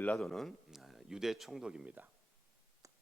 빌라도는 아, 유대 총독입니다.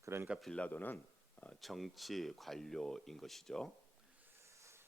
그러니까 빌라도는 어, 정치 관료인 것이죠.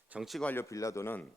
정치 관료 빌라도는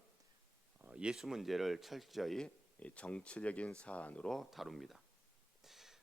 어, 예수 문제를 철저히 정치적인 사안으로 다룹니다.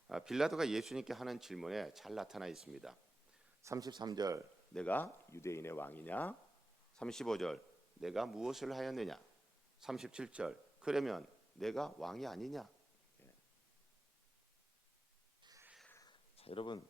아, 빌라도가 예수님께 하는 질문에 잘 나타나 있습니다. 33절 내가 유대인의 왕이냐? 35절 내가 무엇을 하였느냐? 37절 그러면 내가 왕이 아니냐? 예. 자, 여러분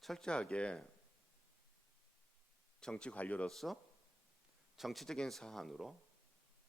철저하게 정치 관료로서 정치적인 사안으로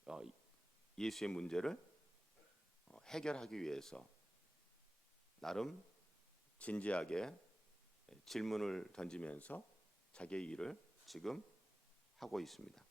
어, 예수의 문제를 어, 해결하기 위해서 나름 진지하게 질문을 던지면서 자기의 일을 지금 하고 있습니다.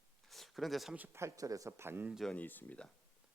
그런데 38절에서 반전이 있습니다.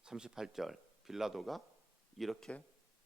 38절 빌라도가 이렇게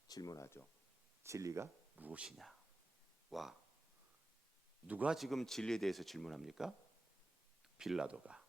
질문하죠. 진리가 무엇이냐? 와. 누가 지금 진리에 대해서 질문합니까? 빌라도가.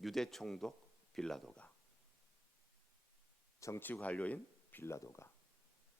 유대 총독 빌라도가. 정치 관료인 빌라도가.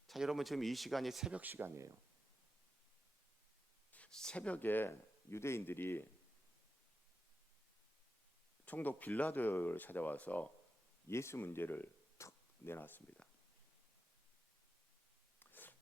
자, 여러분 지금 이 시간이 새벽 시간이에요. 새벽에 유대인들이 총독 빌라도를 찾아와서 예수 문제를 툭 내놨습니다.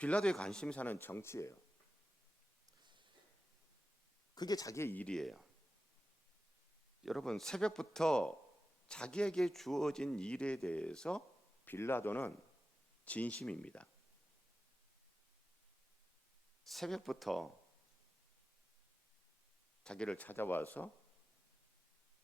빌라도의 관심사는 정치예요. 그게 자기의 일이에요. 여러분 새벽부터 자기에게 주어진 일에 대해서 빌라도는 진심입니다. 새벽부터 자기를 찾아와서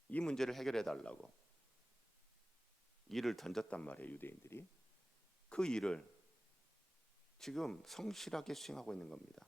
이 문제를 해결해 달라고 일을 던졌단 말이에요, 유대인들이. 그 일을 지금 성실하게 수행하고 있는 겁니다.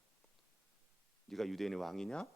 네가 유대인의 왕이냐?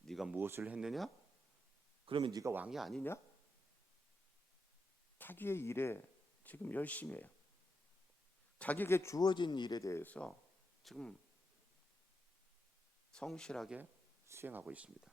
네가 무엇을 했느냐? 그러면 네가 왕이 아니냐? 자기의 일에 지금 열심히 해요. 자기에게 주어진 일에 대해서 지금 성실하게 수행하고 있습니다.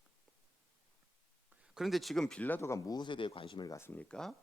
그런데 지금 빌라도가 무엇에 대해 관심을 갖습니까?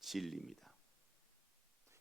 진리입니다.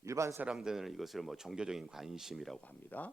일반 사람들은 이것을 뭐 종교적인 관심이라고 합니다.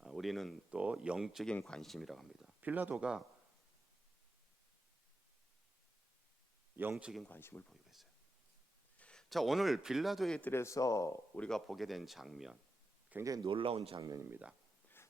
아, 우리는 또 영적인 관심이라고 합니다. 빌라도가 영적인 관심을 보이고 있어요. 자, 오늘 빌라도의 뜰에서 우리가 보게 된 장면, 굉장히 놀라운 장면입니다.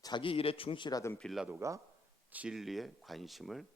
자기 일에 충실하던 빌라도가 진리에 관심을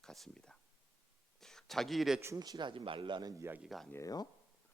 갖습니다. 자기 일에 충실하지 말라는 이야기가 아니에요.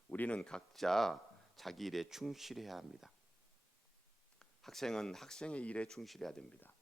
우리는 각자 자기 일에 충실해야 합니다. 학생은 학생의 일에 충실해야 됩니다.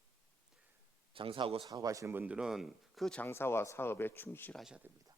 장사하고 사업하시는 분들은 그 장사와 사업에 충실하셔야 됩니다.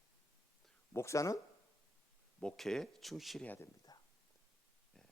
목사는 목회에 충실해야 됩니다. 예.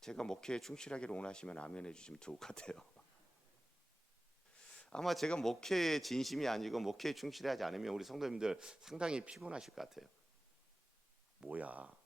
제가 목회에 충실하기를 원하시면 아멘해 주시면 좋을 것 같아요. 아마 제가 목회에 진심이 아니고 목회에 충실하지 않으면 우리 성도님들 상당히 피곤하실 것 같아요. 뭐야?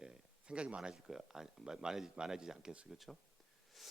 예, 생각이 많아질 거야. 아니, 많아지, 많아지지 않겠어요, 그렇죠?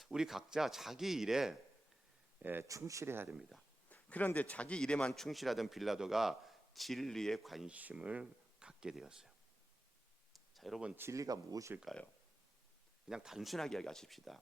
우리 각자 자기 일에 예, 충실해야 됩니다. 그런데 자기 일에만 충실하던 빌라도가 진리에 관심을 갖게 되었어요. 자, 여러분 진리가 무엇일까요? 그냥 단순하게 이야기하십시다.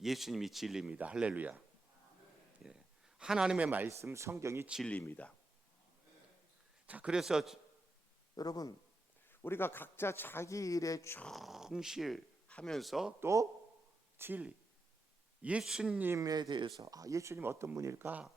예수님이 진리입니다. 할렐루야. 예. 하나님의 말씀 성경이 진리입니다. 자, 그래서 여러분 우리가 각자 자기 일에 충실하면서 또 진리 예수님에 대해서 아, 예수님 어떤 분일까?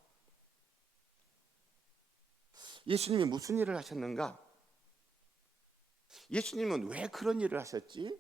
예수님이 무슨 일을 하셨는가? 예수님은 왜 그런 일을 하셨지?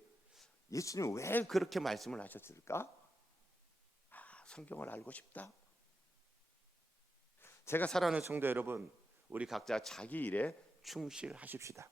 예수님은 왜 그렇게 말씀을 하셨을까? 아, 성경을 알고 싶다. 제가 사랑하는 성도 여러분, 우리 각자 자기 일에 충실하십시다.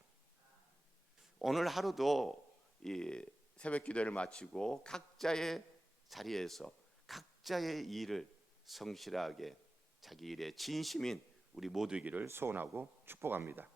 오늘 하루도 이 새벽 기도를 마치고 각자의 자리에서 각자의 일을 성실하게 자기 일에 진심인 우리 모두이기를 소원하고 축복합니다.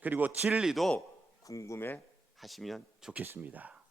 그리고 진리도 궁금해 하시면 좋겠습니다.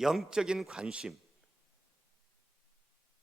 영적인 관심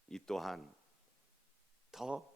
이 또한 더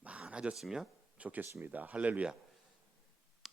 많아졌으면 좋겠습니다. 할렐루야.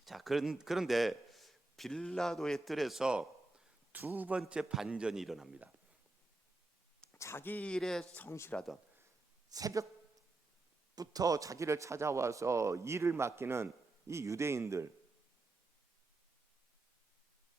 자, 그런, 그런데 빌라도의 뜰에서 두 번째 반전이 일어납니다. 자기 일에 성실하던 새벽부터 자기를 찾아와서 일을 맡기는 이 유대인들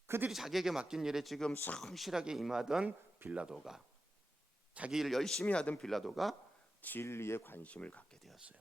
그들이 자기에게 맡긴 일에 지금 성실하게 임하던 빌라도가 자기 일을 열심히 하던 빌라도가 진리에 관심을 갖게 되었어요.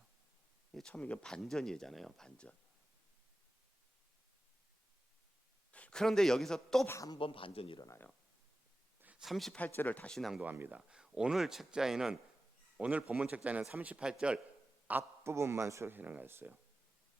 처음 이게 반전이잖아요, 반전. 그런데 여기서 또 한 번 반전이 일어나요. 38절을 다시 낭독합니다. 오늘 책자에는 오늘 본문 책자에는 38절 앞부분만 놓았어요.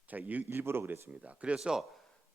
제가 일부러 그랬습니다. 그래서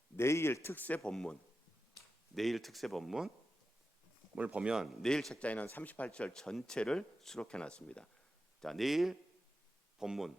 내일 특세 본문 내일 특세 본문을 보면 내일 책자에는 38절 전체를 수록해 놨습니다. 자, 내일 본문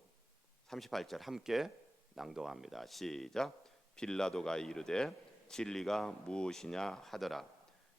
38절 함께 낭독합니다. 시작. 빌라도가 이르되 진리가 무엇이냐 하더라.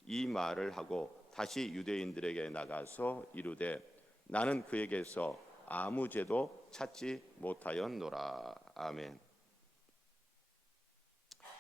이 말을 하고 다시 유대인들에게 나가서 이르되 나는 그에게서 아무 죄도 찾지 못하였노라. 아멘.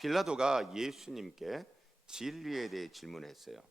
빌라도가 예수님께 진리에 대해 질문했어요.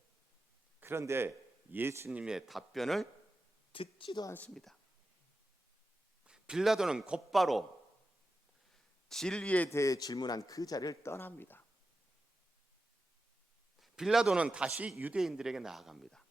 그런데 예수님의 답변을 듣지도 않습니다. 빌라도는 곧바로 진리에 대해 질문한 그 자리를 떠납니다. 빌라도는 다시 유대인들에게 나아갑니다.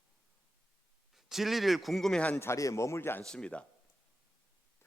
진리를 궁금해한 자리에 머물지 않습니다.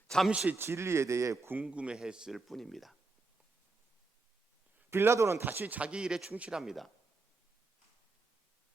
잠시 진리에 대해 궁금해했을 뿐입니다. 빌라도는 다시 자기 일에 충실합니다.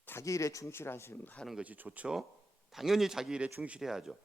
자기 일에 충실하는 것이 좋죠. 당연히 자기 일에 충실해야죠.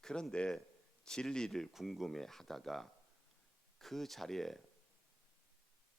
그런데 진리를 궁금해 하다가 그 자리에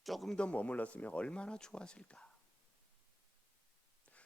조금 더 머물렀으면 얼마나 좋았을까?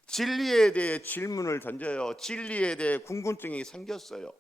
진리에 대해 질문을 던져요. 진리에 대해 궁금증이 생겼어요.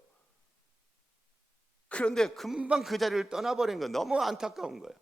그런데 금방 그 자리를 떠나버린 거 너무 안타까운 거예요.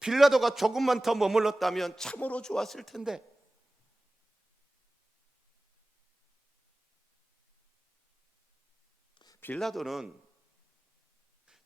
빌라도가 조금만 더 머물렀다면 참으로 좋았을 텐데. 빌라도는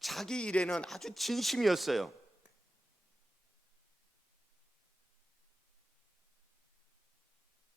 자기 일에는 아주 진심이었어요.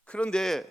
그런데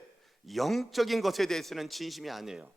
영적인 것에 대해서는 진심이 아니에요.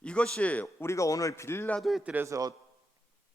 이것이 우리가 오늘 빌라도의 뜰에서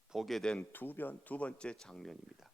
보게 된두두 번째 장면입니다.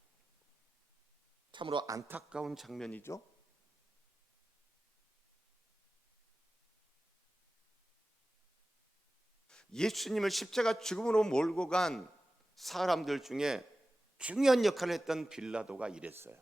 참으로 안타까운 장면이죠. 예수님을 십자가 죽음으로 몰고 간 사람들 중에 중요한 역할을 했던 빌라도가 이랬어요.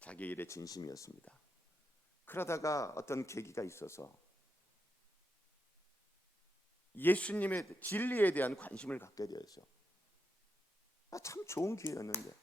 자기 일에 진심이었습니다. 그러다가 어떤 계기가 있어서 예수님의 진리에 대한 관심을 갖게 되었어요. 아, 참 좋은 기회였는데.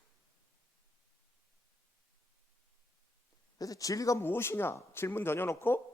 그래서 진리가 무엇이냐 질문 던져놓고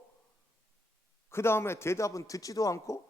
그 다음에 대답은 듣지도 않고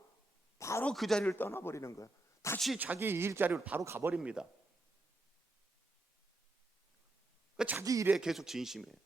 바로 그 자리를 떠나버리는 거야. 다시 자기 일자리로 바로 가버립니다. 그러니까 자기 일에 계속 진심이에요.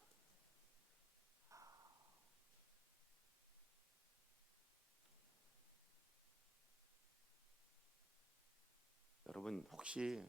여러분 혹시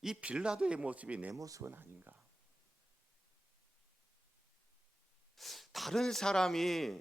이 빌라도의 모습이 내 모습은 아닌가? 다른 사람이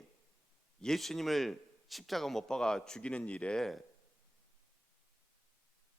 예수님을 십자가 못 박아 죽이는 일에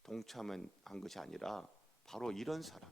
동참한 것이 아니라 바로 이런 사람.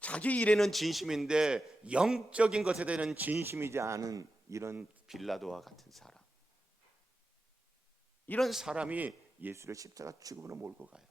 자기 일에는 진심인데 영적인 것에 대한 진심이지 않은 이런 빌라도와 같은 사람. 이런 사람이 예수를 십자가 죽음으로 몰고 가요.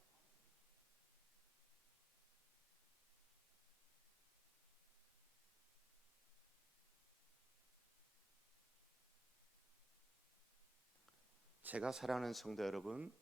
제가 사랑하는 성도 여러분,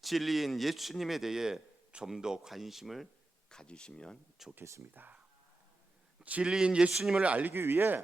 진리인 예수님에 대해 좀 더 관심을 가지시면 좋겠습니다. 진리인 예수님을 알기 위해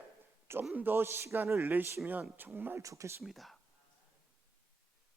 좀 더 시간을 내시면 정말 좋겠습니다.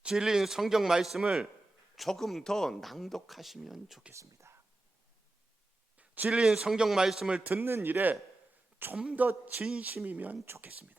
진리인 성경 말씀을 조금 더 낭독하시면 좋겠습니다. 진리인 성경 말씀을 듣는 일에 좀 더 진심이면 좋겠습니다.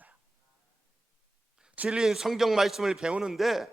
진리인 성경 말씀을 배우는데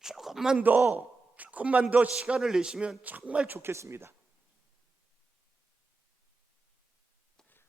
조금만 더 조금만 더 시간을 내시면 정말 좋겠습니다.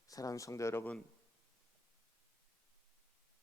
사랑하는 성도 여러분,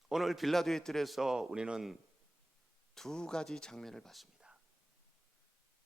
오늘 빌라도의 뜰에서 우리는 두 가지 장면을 봤습니다.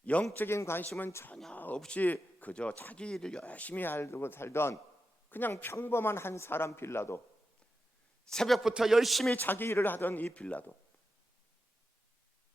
영적인 관심은 전혀 없이 그저 자기 일을 열심히 하고 살던 그냥 평범한 한 사람 빌라도 새벽부터 열심히 자기 일을 하던 이 빌라도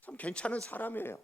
참 괜찮은 사람이에요.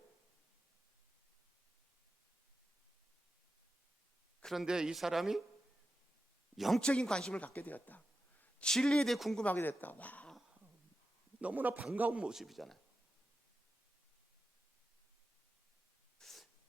그런데 이 사람이 영적인 관심을 갖게 되었다. 진리에 대해 궁금하게 됐다. 와, 너무나 반가운 모습이잖아요.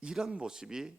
이런 모습이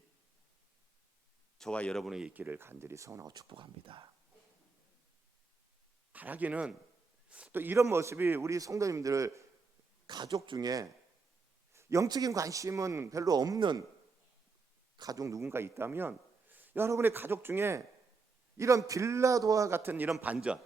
저와 여러분에게 있기를 간절히 소원하고 축복합니다. 바라기는 또 이런 모습이 우리 성도님들 가족 중에 영적인 관심은 별로 없는 가족 누군가 있다면 여러분의 가족 중에 이런 빌라도와 같은 이런 반전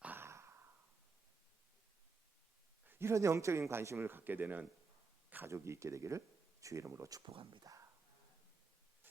아, 이런 영적인 관심을 갖게 되는 가족이 있게 되기를 주의 이름으로 축복합니다.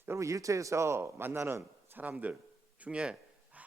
여러분 일터에서 만나는 사람들 중에 아,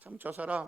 참저 사람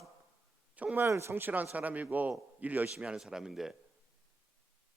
정말 성실한 사람이고 일 열심히 하는 사람인데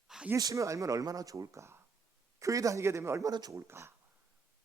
아, 예수님을 알면 얼마나 좋을까? 교회 다니게 되면 얼마나 좋을까?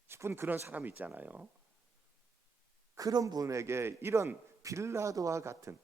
싶은 그런 사람이 있잖아요. 그런 분에게 이런 빌라도와 같은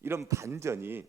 이런 반전이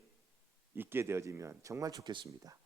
있게 되어지면 정말 좋겠습니다.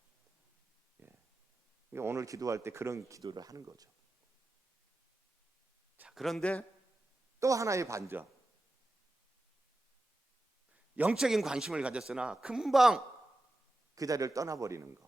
예. 오늘 기도할 때 그런 기도를 하는 거죠. 자, 그런데 또 하나의 반전. 영적인 관심을 가졌으나 금방 그 자리를 떠나버리는 거.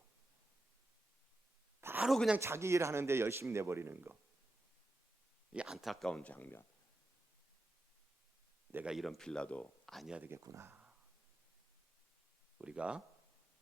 바로 그냥 자기 일 하는데 열심히 내버리는 거. 이 안타까운 장면. 내가 이런 빌라도 아니야 되겠구나. 우리가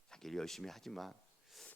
자기 일 열심히 하지만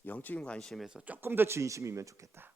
영적인 관심에서 조금 더 진심이면 좋겠다.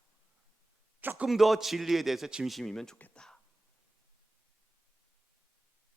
조금 더 진리에 대해서 진심이면 좋겠다.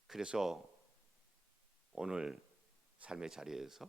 그래서 오늘 삶의 자리에서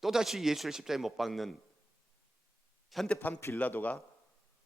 또다시 예수를 십자가에 못 박는 현대판 빌라도가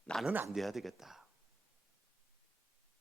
나는 안 돼야 되겠다.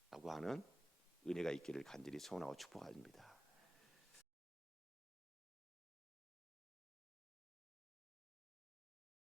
라고 하는 은혜가 있기를 간절히 소원하고 축복합니다.